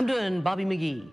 I'm doing Bobby McGee.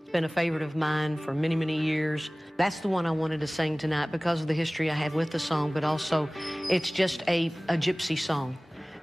It's been a favorite of mine for many, many years. That's the one I wanted to sing tonight because of the history I have with the song, but also it's just a, a gypsy song.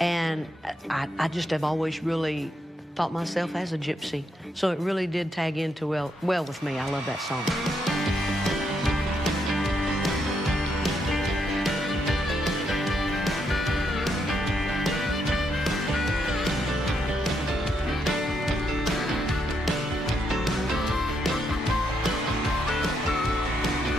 And I, I just have always really thought myself as a gypsy. So it really did tag into well, well with me. I love that song.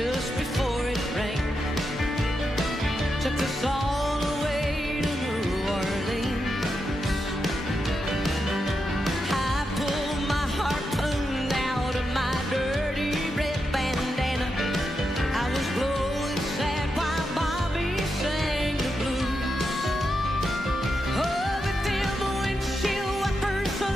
just before.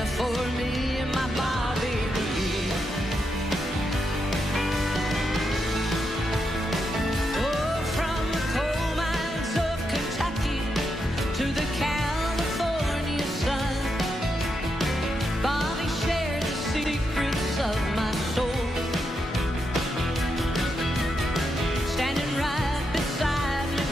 metaphor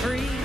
free.